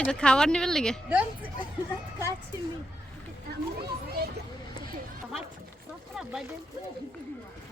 પાછળ ખાવાની વેલ લાગે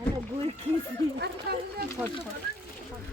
અને ગુરખી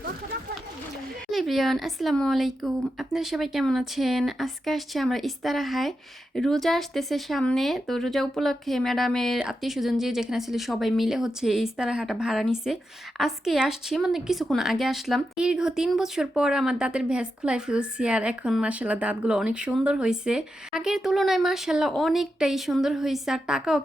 catch me. I'm not Sofra budget. I'm a good kiss. লিব্রিয়ন আসসালামু আলাইকুম আপনারা সবাই কেমন আছেন আজকে আসছে আমরা ইস্তারাহায় রোজা আসতেছে সামনে, তো রোজা উপলক্ষে ম্যাডামের আত্মীয় স্বজন যে যেখানে ছিল সবাই মিলে হচ্ছে এই ইস্তারাহাটা ভাড়া নিছে আজকে আসছি মানে কিছুক্ষণ আগে আসলাম দীর্ঘ তিন বছর পর আমার দাঁতের ভ্যাস খোলাই ফেলছি আর এখন মাসাল্লাহ দাঁতগুলো অনেক সুন্দর হয়েছে আগের তুলনায় মাসাল্লাহ অনেকটাই সুন্দর হয়েছে আর টাকাও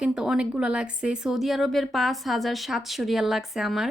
কিন্তু অনেকগুলো লাগছে সৌদি আরবের পাঁচ হাজার সাতশো রিয়াল লাগছে আমার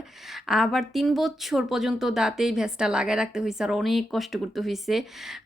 আবার তিন বছর পর্যন্ত দাঁতে এই ভ্যাসটা লাগায় রাখতে হয়েছে আর অনেক কষ্ট করতে হয়েছে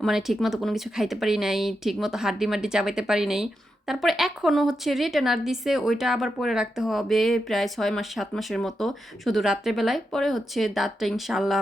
মানে ঠিকমতো কোনো কিছু খাইতে পারি নাই, ঠিকমতো হাড্ডি মাড্ডি চাবাইতে পারি নাই। তারপরে এখনও হচ্ছে রিটার্নার দিছে, ওইটা আবার পরে রাখতে হবে প্রায় ছয় মাস, সাত মাসের মতো। শুধু রাত্রেবেলায়, পরে হচ্ছে দাঁতটা ইনশাল্লাহ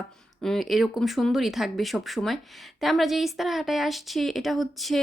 এরকম সুন্দরই থাকবে সব সময় তাই আমরা যে ইস্তারাহাটায় আসছি, এটা হচ্ছে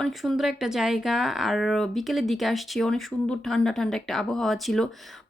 অনেক সুন্দর একটা জায়গা। আর বিকেলের দিকে আসছি, অনেক সুন্দর ঠান্ডা ঠান্ডা একটা আবহাওয়া ছিল।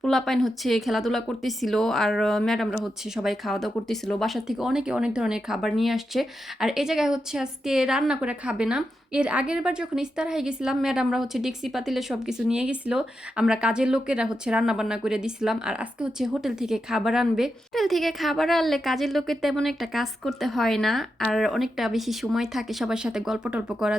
পোলাপাইন হচ্ছে খেলাধুলা করতেছিল, আর ম্যাডামরা হচ্ছে সবাই খাওয়া দাওয়া করতেছিল। বাসার থেকে অনেকে অনেক ধরনের খাবার নিয়ে আসছে। আর এ জায়গায় হচ্ছে আজকে রান্না করে খাবে না। এর আগের বার যখন ইস্তার হয়ে গেছিলাম, ম্যাডামরা হচ্ছে ডিক্সি পাতিলে সব কিছু নিয়ে গেছিল। আমরা কাজের লোকেরা হচ্ছে রান্না বান্না করে দিছিলাম। আর আজকে হচ্ছে হোটেল থেকে খাবার আনবে। হোটেল থেকে খাবার আনলে কাজের লোকের তেমন একটা কাজ করতে হয় না। আর অনেকটা বেশি সময় থাকে সবার সাথে গল্প টল্প করা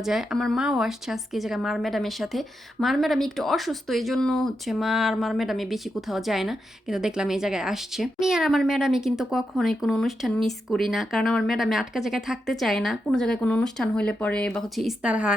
যায়। আমার মাও আসছে আজকে জায়গায় মার ম্যাডামের সাথে। মার ম্যাডাম একটু অসুস্থ এই জন্য হচ্ছে মা আর মার ম্যাডামে বেশি কোথাও যায় না। কিন্তু দেখলাম এই জায়গায় আসছে। আমি আর আমার ম্যাডামে কিন্তু কখনোই কোনো অনুষ্ঠান মিস করি না। কারণ আমার ম্যাডামে আটকা জায়গায় থাকতে চায় না। কোনো জায়গায় কোনো অনুষ্ঠান হলে পরে বা হচ্ছে ইস্তারহা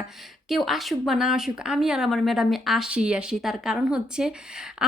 কেউ আসুক বা না আসুক, আমি আর আমার ম্যাডামে আসি আসি। তার কারণ হচ্ছে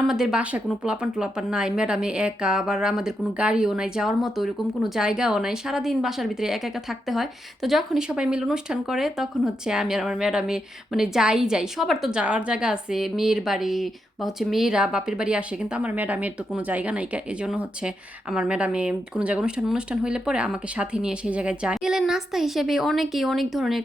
আমাদের বাসায় কোনো প্লাপান টলাপান নাই, ম্যাডামে একা, আবার আমাদের কোনো গাড়িও নাই, যাওয়ার মতো ওইরকম কোনো জায়গাও নাই। সারাদিন বাসার ভিতরে একা একা থাকতে হয়। তো যখনই সবাই মিলে অনুষ্ঠান করে, তখন হচ্ছে আমি আর আমার ম্যাডামে মানে যাই যাই, সবার তো যাওয়ার জায়গা আছে, মেয়ের বাড়ি বা হচ্ছে মেয়েরা বাপের বাড়ি আসে, কিন্তু আমার ম্যাডামের তো কোনো জায়গা নাই। এই জন্য হচ্ছে আমার ম্যাডামে কোনো জায়গায় অনুষ্ঠান অনুষ্ঠান হইলে পরে আমাকে সাথে নিয়ে সেই জায়গায় যায়। তেলের নাস্তা হিসেবে অনেকেই অনেক ধরনের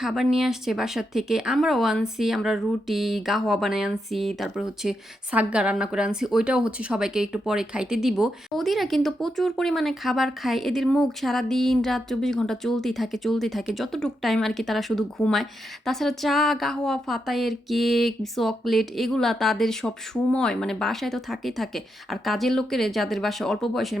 খাবার নিয়ে আসছে বাসার থেকে। আমরাও আনছি, আমরা রুটি গাহওয়া বানাই আনছি, তারপর হচ্ছে সাগ্গা রান্না করে আনছি, ওইটাও হচ্ছে সবাইকে একটু পরে খাইতে দিব। ওদিরা কিন্তু প্রচুর পরিমাণে খাবার খায়, এদের মুখ সারা দিন রাত চব্বিশ ঘণ্টা চলতেই থাকে চলতেই থাকে। যতটুক টাইম আর কি তারা শুধু ঘুমায়। তাছাড়া চা গাহওয়া ফাতায়ের কেক, চকলেট, এগুলা তাদের সব সময় মানে বাসায় তো থাকেই থাকে। আর কাজের লোকের, যাদের বাসায় অল্প বয়সের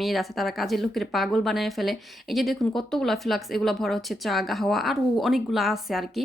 মেয়েরা আছে, তারা কাজের লোকের পাগল বানায় ফেলে। এই যে দেখুন, কতগুলা ফ্লাক্স এগুলো ভরা হচ্ছে, চা, গাহওয়া, আরও অনেকগুলো আছে আর কি।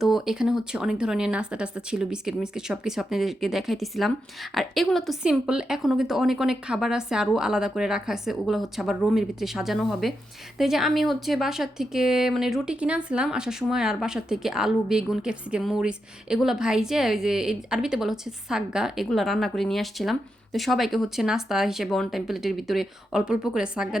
তো এখানে হচ্ছে অনেক ধরনের নাস্তা টাস্তা ছিল, বিস্কিট মিস্কিট সব কিছু আপনাদেরকে দেখাইতেছিলাম। আর এগুলো তো সিম্পল এখনও কিন্তু অনেক অনেক খাবার আছে, আরও আলাদা করে রাখা আছে। ওগুলো হচ্ছে আবার রোমের ভিতরে সাজানো হবে। তো এই যে আমি হচ্ছে বাসার থেকে মানে রুটি কিনে আনছিলাম আসার সময়, আর বাসার থেকে আলু, বেগুন, ক্যাপসিকাম, মরিচ, এগুলো ভাইজে ওই যে আরবিতে বলা হচ্ছে সাগ্গা এগুলো রান্না করে নিয়ে আসছিলাম। তো সবাইকে হচ্ছে নাস্তা হিসেবে অন টাইম প্লেটের ভিতরে অল্প অল্প করে সাগ্গা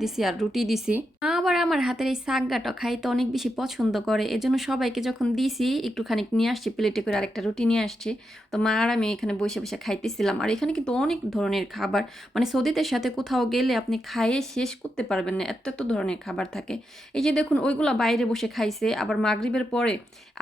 দিছি আর রুটি দিছি। আবার আমার হাতের এই সাগ্গাটা খাইতে অনেক বেশি পছন্দ করে। এজন্য সবাইকে যখন দিছি একটুখানি নিয়ে আসছি প্লেটে করে আরেকটা রুটি নিয়ে আসছি। তো মা আর আমি এখানে বসে বসে খাইতেছিলাম। আর এখানে কিন্তু অনেক ধরনের খাবার। মানে সৌদিদের সাথে কোথাও গেলে আপনি খাইয়ে শেষ করতে পারবেন না। এত এত ধরনের খাবার থাকে। এই যে দেখুন, ওইগুলা বাইরে বসে খাইছে। আবার মাগরিবের পরে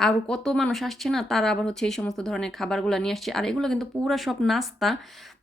আর কত মানুষ আসছে না, তারা আবার হচ্ছে এই সমস্ত ধরনের খাবারগুলো নিয়ে আসছে। আর এগুলো কিন্তু পুরো সব নাস্তা।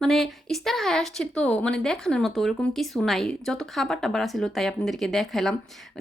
মানে ইস্তারাহায় আসছে তো মানে দেখানোর মতো ওরকম কিছু নাই। যত খাবার টাবার আসছিল তাই আপনাদেরকে দেখাইলাম।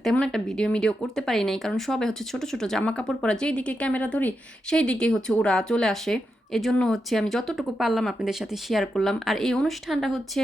তেমন একটা ভিডিও মিডিও করতে পারি নাই, কারণ সবাই হচ্ছে ছোট ছোট জামা কাপড় পরা যেই দিকে ক্যামেরা ধরি, সেই দিকে হচ্ছে ওরা চলে আসে। এজন্য হচ্ছে আমি যতটুকু পারলাম আপনাদের সাথে শেয়ার করলাম। আর এই অনুষ্ঠানটা হচ্ছে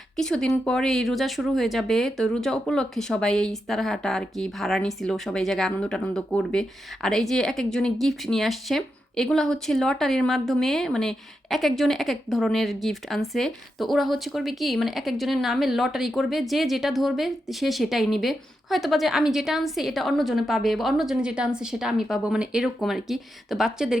কিছুদিন পরেই রোজা শুরু হয়ে যাবে। তো রোজা উপলক্ষে সবাই এই ইস্তারাহাটা আর কি ভাড়া নিছিল, সবাই জায়গায় আনন্দ টানন্দ করবে। আর এই যে এক একজনে গিফট নিয়ে আসছে এগুলা হচ্ছে লটারির মাধ্যমে মানে এক একজনে এক এক ধরনের গিফট আনছে। তো ওরা হচ্ছে করবে কি মানে এক একজনের নামে লটারি করবে, যে যেটা ধরবে সে সেটাই নিবে। হয়তো বা যে আমি যেটা আনছি এটা অন্যজনে পাবে বা অন্যজনে যেটা আনছে সেটা আমি পাবো মানে এরকম আর কি। তো বাচ্চাদের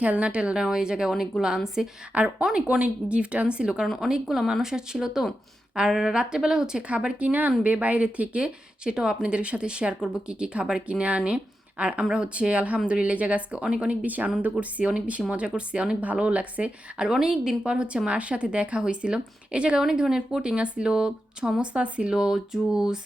খেলনা টেলনা ওই জায়গায় অনেকগুলো আনছে। আর অনেক অনেক গিফট আনছিল, কারণ অনেকগুলো মানুষ আসছিল তো। আর রাত্রেবেলা হচ্ছে খাবার কিনে আনবে বাইরে থেকে, সেটাও আপনাদের সাথে শেয়ার করব কি কি খাবার কিনে আনে। আর আমরা হচ্ছে আলহামদুলিল্লাহ জায়গা আজকে অনেক অনেক বেশি আনন্দ করছি, অনেক বেশি মজা করছি, অনেক ভালোও লাগছে। আর অনেক দিন পর হচ্ছে মার সাথে দেখা হয়েছিল। এই জায়গায় অনেক ধরনের পুটিং আসছিল সমস্যা ছিল, জুস,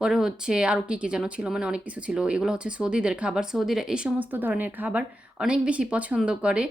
পরে হচ্ছে আরও কী কী যেন ছিল মানে অনেক কিছু ছিল। এগুলো হচ্ছে সৌদিদের খাবার। সৌদিরা এই সমস্ত ধরনের খাবার অনেক বেশি পছন্দ করে।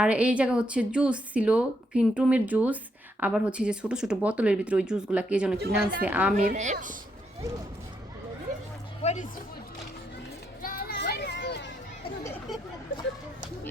আর এই জায়গা হচ্ছে জুস ছিল, ফিন্টুমের জুস, আবার হচ্ছে যে ছোটো ছোটো বোতলের ভিতরে ওই জুসগুলো কে যেন কিনে আনছে, আমের।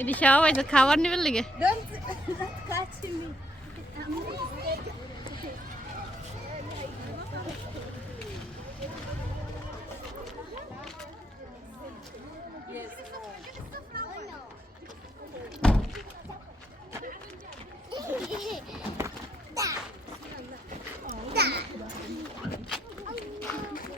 এটি সবাই তো খাবার নেবেন লেগে Don't, don't catch me. I'm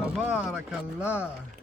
تبارك الله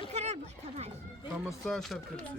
الكرر كمان 15 تبسي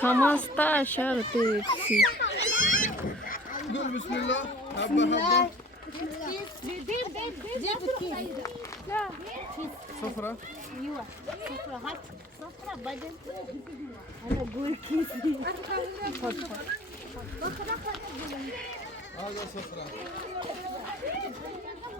খামাস্তা আসার পেপসি قول بسم الله حبة حبة جيب الكيس لا كيس صفرة ايوه صفرة هات صفرة بدل انا اقول كيس هذا صفرة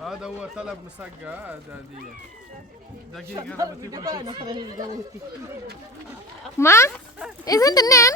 هذا هو طلب مسقع هذا هدية دقيقة أنا بتيكم মা এই যে নেন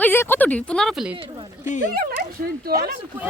ওই যে কতটি পনেরো প্লেট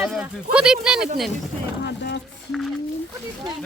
هذا في- কত ইতনেন ইতনেন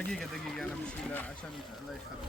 دقيقة دقيقة أنا بسم الله عشان لا يخرب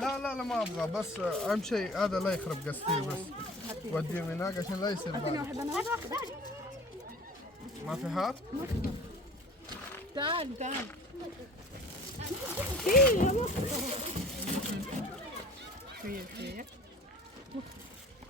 لا لا لا ما أبغى بس اهم شيء هذا لا يخرب قصتي بس وديه من هناك عشان لا يصير ما في حار؟ تعال تعال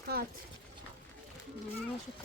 هات.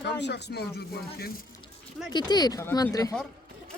كم شخص موجود ممكن؟ كتير ما 30 أدري؟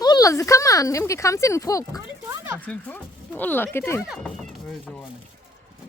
والله زي كمان يمكن 50 فوق. 50 فوق؟ والله كتير. إيه جواني.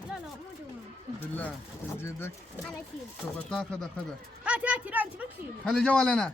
لا لا مو جوال بالله من جدك أنا اشيل تبغى تاخذ خذها هاتي هاتي لا انت ما تشيل خلي جوال أنا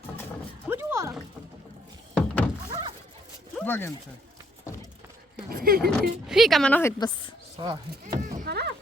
مو جوالك. إيش باقي أنت؟ في كمان واحد بس. صح خلاص.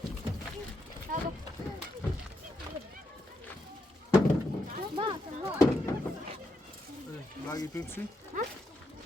Lagi Pepsi.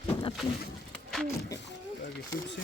Tapi. Lagi Pepsi.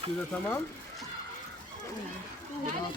Size tamam. Nerede?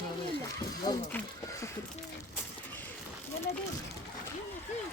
Nerede?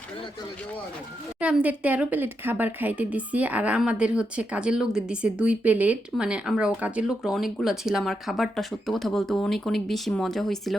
Nerede? Nerede? আমাদের তেরো প্লেট খাবার খাইতে দিছি, আর আমাদের হচ্ছে কাজের লোকদের দিছে দুই প্লেট। মানে আমরা ও কাজের লোকরা অনেকগুলো ছিলাম আর খাবারটা সত্য কথা বলতে অনেক অনেক বেশি মজা হয়েছিল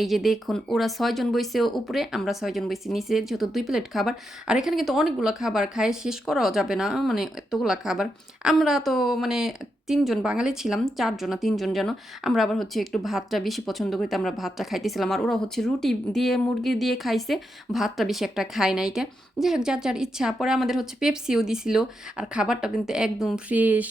এই যে দেখুন, ওরা ছয়জন বইছে উপরে, আমরা ছয়জন বইছি নিচে, যেহেতু দুই প্লেট খাবার। আর এখানে কিন্তু অনেকগুলো খাবার খায়, শেষ করাও যাবে না মানে এতগুলো খাবার। আমরা তো মানে তিনজন বাঙালি ছিলাম, চারজন না তিনজন যেন। আমরা আবার হচ্ছে একটু ভাতটা বেশি পছন্দ করিতে আমরা ভাতটা খাইতেছিলাম। আর ওরা হচ্ছে রুটি দিয়ে, মুরগি দিয়ে খাইছে, ভাতটা বেশি একটা খায় নাইকে যাই হোক, যার যার ইচ্ছা, পরে আমাদের হচ্ছে পেপসিও দিছিল। আর খাবারটা কিন্তু একদম ফ্রেশ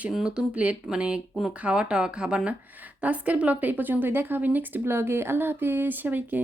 নতুন প্লেট মানে কোনো খাওয়া টাওয়া খাবার না। তো আজকের ব্লগটা এই পর্যন্তই। দেখা হবে নেক্সট ব্লগে। আল্লাহ হাফিজ, সবাইকে।